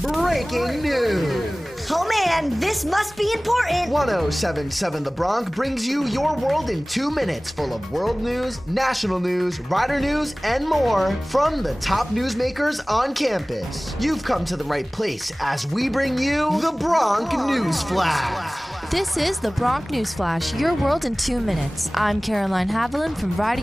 Breaking news. Oh man, this must be important. 1077 The Bronc brings you your world in two minutes, full of world news, national news, rider news, and more from the top newsmakers on campus. You've come to the right place as we bring you the Bronc News Flash. This is the Bronc News Flash, your world in two minutes. I'm Caroline Haviland from Rider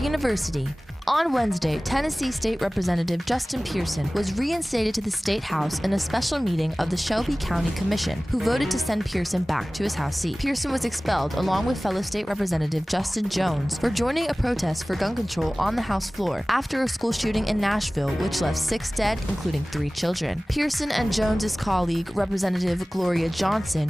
University. On Wednesday, Tennessee State Representative Justin Pearson was reinstated to the State House in a special meeting of the Shelby County Commission, who voted to send Pearson back to his House seat. Pearson was expelled along with fellow State Representative Justin Jones for joining a protest for gun control on the House floor after a school shooting in Nashville, which left six dead, including three children. Pearson and Jones's colleague, Representative Gloria Johnson,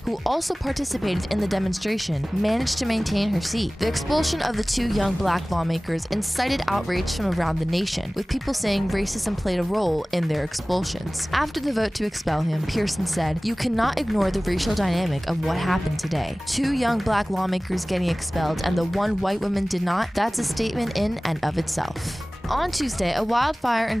who also participated in the demonstration, managed to maintain her seat. The expulsion of the two young black lawmakers incited outrage from around the nation, with people saying racism played a role in their expulsions. After the vote to expel him, Pearson said, You cannot ignore the racial dynamic of what happened today. Two young black lawmakers getting expelled and the one white woman did not, that's a statement in and of itself. On Tuesday, a wildfire in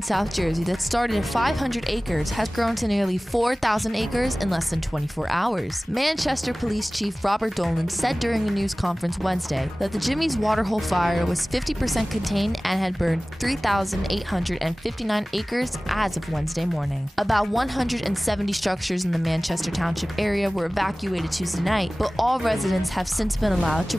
South Jersey that started at 500 acres has grown to nearly 4,000 acres in less than 24 hours. Manchester Police Chief Robert Dolan said during a news conference Wednesday that the Jimmy's Waterhole fire was 50% contained and had burned 3,859 acres as of Wednesday morning. About 170 structures in the Manchester Township area were evacuated Tuesday night, but all residents have since been allowed to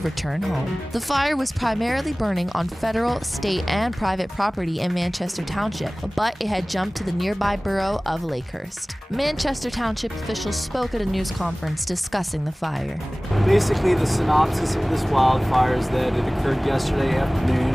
return home. The fire was primarily burning on federal, state, and private property in Manchester Township, but it had jumped to the nearby borough of Lakehurst. Manchester Township officials spoke at a news conference discussing the fire. Basically, the synopsis of this wildfire is that it occurred yesterday afternoon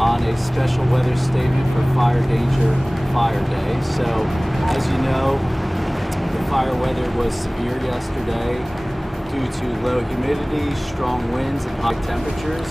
on a special weather statement for Fire Danger Fire Day. So, as you know, the fire weather was severe yesterday due to low humidity, strong winds, and high temperatures.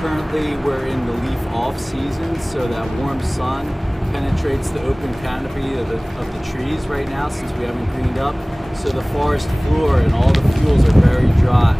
Currently, we're in the leaf off season, so that warm sun penetrates the open canopy of the, of the trees right now since we haven't greened up. So the forest floor and all the fuels are very dry.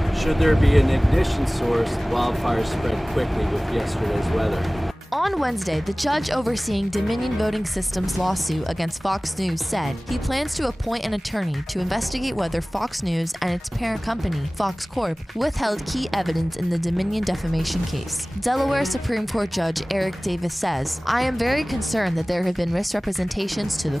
Should there be an ignition source, wildfires spread quickly with yesterday's weather. On Wednesday, the judge overseeing Dominion Voting Systems' lawsuit against Fox News said he plans to appoint an attorney to investigate whether Fox News and its parent company, Fox Corp, withheld key evidence in the Dominion defamation case. Delaware Supreme Court Judge Eric Davis says, I am very concerned that there have been misrepresentations to the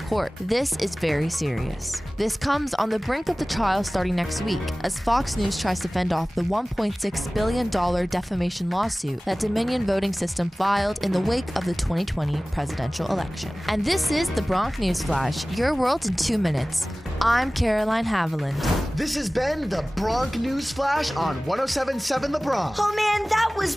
court. This is very serious. This comes on the brink of the trial starting next week as Fox News tries to fend off the $1.6 billion defamation lawsuit that Dominion Voting System filed in the wake of the 2020 presidential election. And this is the Bronc News Flash, your world in two minutes. I'm Caroline Haviland. This has been the Bronc News Flash on 1077 The Bronc. Oh man, that was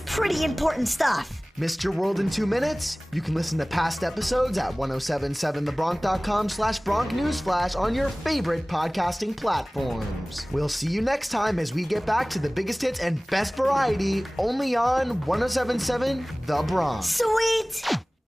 pretty important stuff. Missed your world in two minutes? You can listen to past episodes at 1077thebronc.com slash Bronc Newsflash on your favorite podcasting platforms. We'll see you next time as we get back to the biggest hits and best variety only on 1077 The Bronc. Sweet.